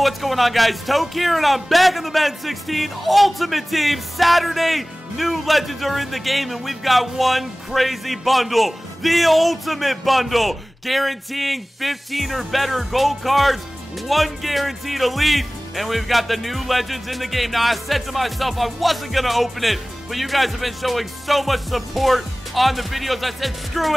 What's going on, guys? Toke here, and I'm back in the Madden 16 Ultimate Team. Saturday, new legends are in the game, and we've got one crazy bundle. The Ultimate Bundle, guaranteeing 15 or better gold cards, one guaranteed elite, and we've got the new legends in the game. Now, I said to myself I wasn't going to open it, but you guys have been showing so much support on the videos. I said, screw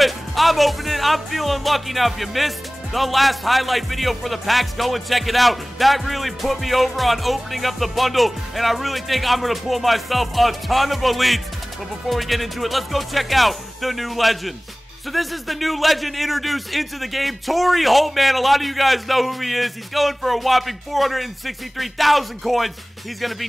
it, I'm opening it. I'm feeling lucky. Now, if you missed the last highlight video for the packs. Go and check it out. That really put me over on opening up the bundle, and I really think I'm going to pull myself a ton of elites. But before we get into it, let's go check out the new legends. So this is the new legend introduced into the game, Torry Holt, man. A lot of you guys know who he is. He's going for a whopping 463,000 coins. He's going to be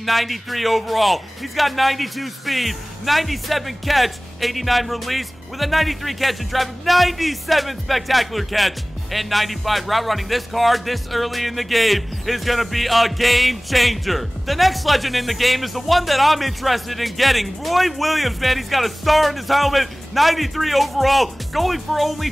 93 overall. He's got 92 speed, 97 catch, 89 release, with a 93 catch and traffic, 97 spectacular catch and 95 route running. This card this early in the game is going to be a game changer. The next legend in the game is the one that I'm interested in getting. Roy Williams, man, he's got a star in his helmet, 93 overall, going for only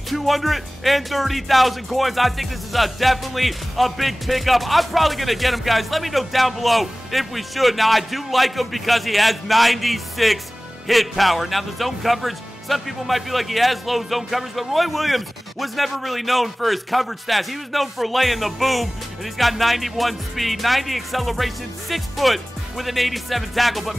230,000 coins. I think this is a definitely a big pickup. I'm probably going to get him, guys. Let me know down below if we should. Now, I do like him because he has 96 hit power. Now, the zone coverage some people might feel like he has low zone coverage, but Roy Williams was never really known for his coverage stats. He was known for laying the boom, and he's got 91 speed, 90 acceleration, 6 foot with an 87 tackle. But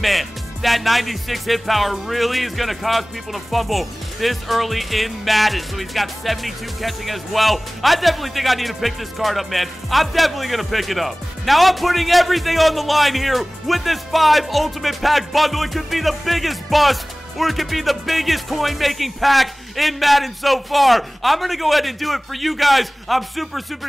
man, that 96 hit power really is going to cause people to fumble this early in Madden. So he's got 72 catching as well. I definitely think I need to pick this card up, man. I'm definitely going to pick it up. Now I'm putting everything on the line here with this 5 Ultimate Pack bundle. It could be the biggest bust or it could be the biggest coin-making pack in Madden so far. I'm going to go ahead and do it for you guys. I'm super, super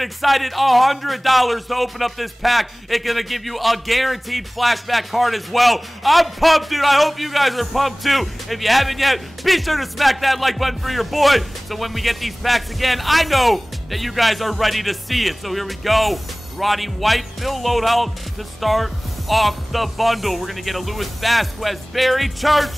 excited. $100 to open up this pack. It's going to give you a guaranteed flashback card as well. I'm pumped, dude. I hope you guys are pumped too. If you haven't yet, be sure to smack that like button for your boy. So when we get these packs again, I know that you guys are ready to see it. So here we go. Roddy White, Phil Loadholt to start off the bundle. We're going to get a Louis Vasquez, Barry Church,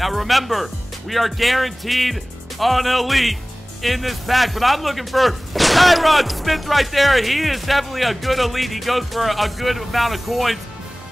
now remember, we are guaranteed an elite in this pack, but I'm looking for Tyron Smith right there. He is definitely a good elite. He goes for a, good amount of coins,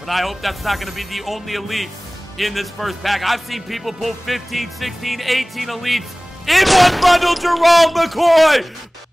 but I hope that's not going to be the only elite in this first pack. I've seen people pull 15, 16, 18 elites in one bundle. Gerald McCoy,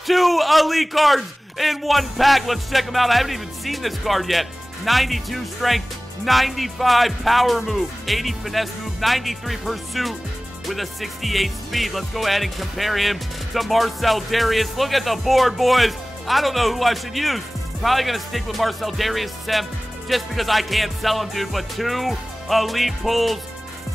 two elite cards in one pack. Let's check them out. I haven't even seen this card yet. 92 strength, 95 power move, 80 finesse move, 93 pursuit with a 68 speed. Let's go ahead and compare him to Marcell Dareus. Look at the board, boys. I don't know who I should use. Probably going to stick with Marcell Dareus Sem just because I can't sell him, dude. But two elite pulls,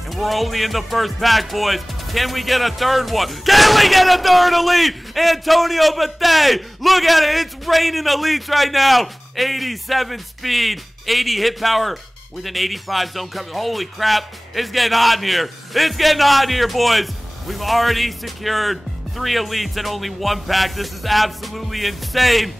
and we're only in the first pack, boys. Can we get a third one? Can we get a third elite? Antonio Bethea. Look at it. It's raining elites right now. 87 speed, 80 hit power with an 85 zone coverage. Holy crap. It's getting hot in here. It's getting hot in here, boys. We've already secured three elites and only one pack. This is absolutely insane.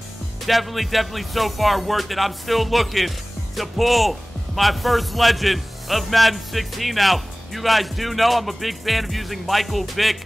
Definitely, definitely so far worth it. I'm still looking to pull my first legend of Madden 16 now. You guys do know I'm a big fan of using Michael Vick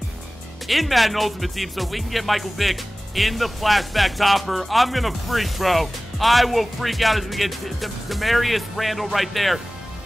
in Madden Ultimate Team, so if we can get Michael Vick in the flashback topper, I'm going to freak, bro. I will freak out as we get Damarious Randall right there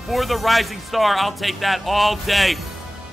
for the Rising Star. I'll take that all day.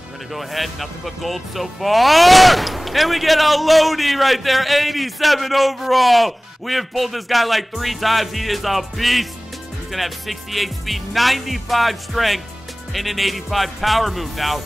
We're going to go ahead. Nothing but gold so far. And we get a Lodi right there. 87 overall. We have pulled this guy like three times. He is a beast. He's going to have 68 speed, 95 strength, and an 85 power move. Now,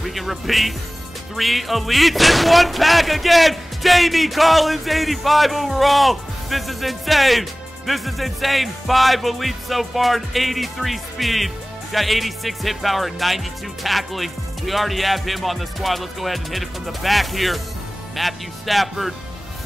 we can repeat three elites in one pack again. Jamie Collins, 85 overall. This is insane. This is insane. Five elites so far and 83 speed. He's got 86 hit power and 92 tackling. We already have him on the squad. Let's go ahead and hit it from the back here. Matthew Stafford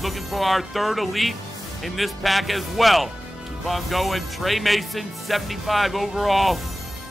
looking for our third elite in this pack as well. Keep on going. Tre Mason, 75 overall.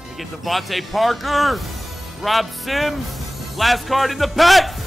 We get DeVante Parker, Rob Sims, last card in the pack.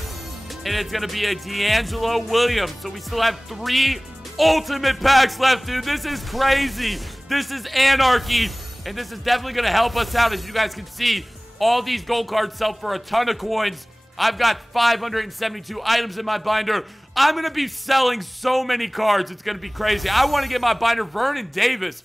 And it's going to be a DeAngelo Williams. So we still have three ultimate packs left, dude. This is crazy. This is anarchy. And this is definitely going to help us out. As you guys can see, all these gold cards sell for a ton of coins. I've got 572 items in my binder. I'm going to be selling so many cards. It's going to be crazy. I want to get my binder. Vernon Davis.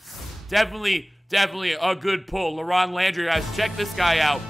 Definitely, definitely a good pull. LaRon Landry, guys, check this guy out.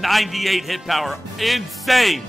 98 hit power. Insane.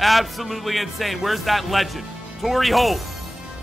Absolutely insane. Where's that legend? Torry Holt.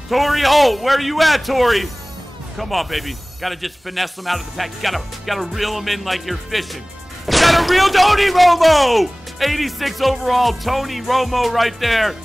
Torry Holt, where are you at, Torry? Come on, baby. Gotta just finesse them out of the pack. You gotta, gotta reel them in like you're fishing. Got a real Tony Romo! 86 overall, Tony Romo right there.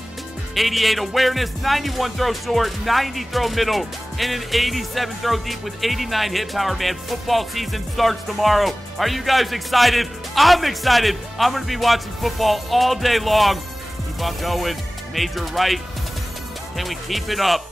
88 awareness, 91 throw short, 90 throw middle, and an 87 throw deep with 89 hit power, man. Football season starts tomorrow. Are you guys excited? I'm excited. I'm going to be watching football all day long. Keep on going. Major right. Can we keep it up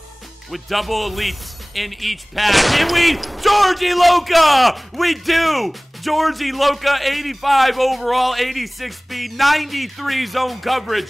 with double elites in each pack? Can we? Georgie Loka! We do! Georgie Loka, 85 overall, 86 speed, 93 zone coverage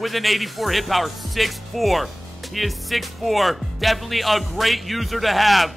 with an 84 hit power, 6'4". He is 6'4". Definitely a great user to have.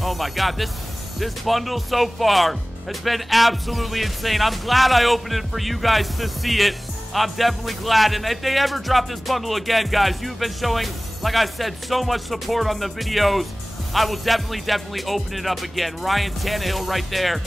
Oh my god, this this bundle so far has been absolutely insane. I'm glad I opened it for you guys to see it. I'm definitely glad. And if they ever drop this bundle again, guys, you've been showing, like I said, so much support on the videos. I will definitely, definitely open it up again. Ryan Tannehill right there.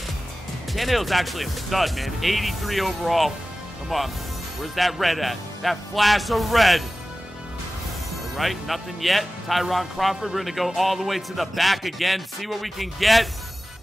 Tannehill's actually a stud, man. 83 overall. Come on. Where's that red at? That flash of red. All right, nothing yet. Tyrone Crawford, we're going to go all the way to the back again, see what we can get.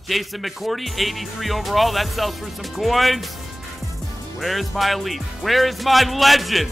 Jason McCourty, 83 overall. That sells for some coins. Where's my elite? Where is my legend?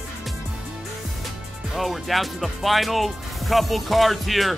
Oh, we're down to the final couple cards here.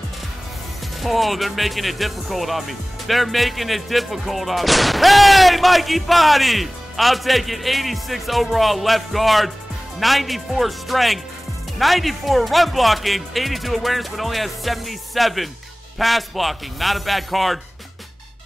Oh, they're making it difficult on me. They're making it difficult on me. Hey, Mike Iupati! I'll take it. 86 overall left guard, 94 strength, 94 run blocking, 82 awareness, but only has 77 pass blocking. Not a bad card.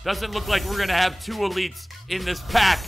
Doesn't look like we're going to have two elites in this pack,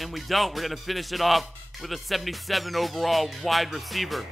and we don't. We're going to finish it off with a 77 overall wide receiver.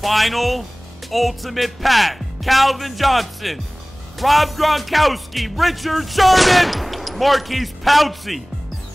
Final ultimate pack. Calvin Johnson, Rob Gronkowski, Richard Sherman, Maurkice Pouncey,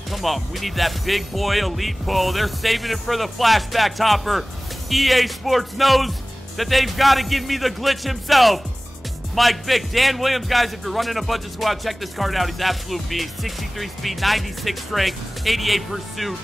Come on, we need that big boy elite pull. They're saving it for the flashback topper. EA Sports knows that they've got to give me the glitch himself. Mike Vick, Dan Williams, guys, if you're running a budget squad, check this card out. He's absolute beast. 63 speed, 96 strength, 88 pursuit,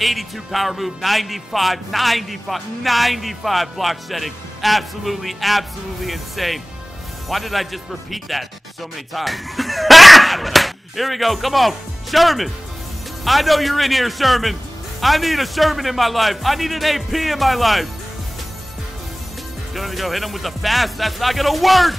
82 power move, 95, 95, 95 block shedding. Absolutely, absolutely insane. Why did I just repeat that so many times? Here we go. Come on. Sherman. I know you're in here, Sherman. I need a Sherman in my life. I need an AP in my life. Gonna go hit him with the fast. That's not gonna work.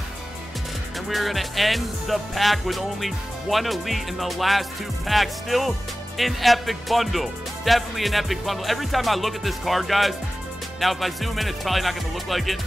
And we're gonna end the pack with only one elite in the last two packs. Still an epic bundle. Definitely an epic bundle. Every time I look at this card, guys, now if I zoom in, it's probably not gonna look like it.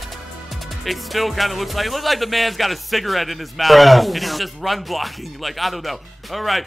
It still kind of looks like it looks like the man's got a cigarette in his mouth Bruh. and he's just run blocking. Like I don't know. All right,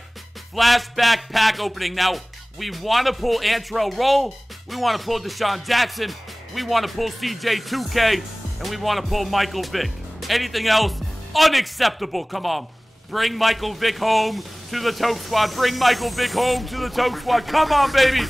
flashback pack opening. Now, we want to pull Antrel Rolle. We want to pull DeSean Jackson. We want to pull CJ 2K. And we want to pull Michael Vick. Anything else? Unacceptable. Come on. Bring Michael Vick home to the Toke Squad. Bring Michael Vick home to the Toke Squad. Come on, baby.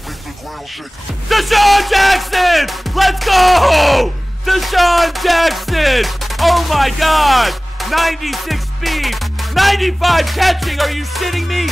DeSean Jackson! Let's go! DeSean Jackson! Oh my god! 96 speed, 95 catching. Are you shitting me?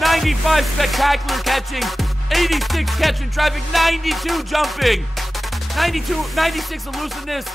95 spectacular catching, 86 catching traffic, 92 jumping, 92, 96 elusiveness,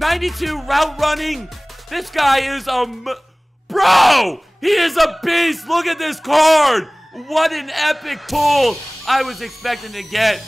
92 route running. This guy is a bro. He is a beast. Look at this card. What an epic pull. I was expecting to get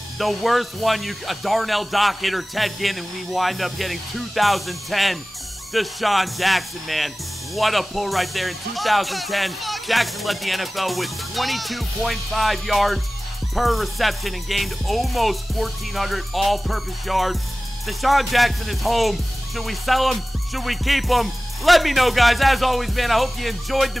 the worst one, you a Darnell Dockett or Ted Ginn, and we wind up getting 2010 DeSean Jackson, man. What a pull right there. In 2010, Jackson led the NFL with 22.5 yards per reception and gained almost 1,400 all-purpose yards. DeSean Jackson is home. Should we sell him? Should we keep him? Let me know, guys. As always, man, I hope you enjoyed the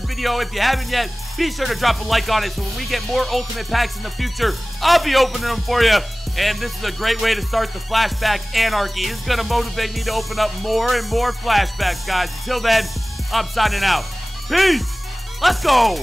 video. If you haven't yet, be sure to drop a like on it so when we get more Ultimate Packs in the future, I'll be opening them for you. And this is a great way to start the flashback anarchy. It's going to motivate me to open up more and more flashbacks, guys. Until then, I'm signing out. Peace. Let's go.